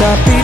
stop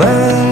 man.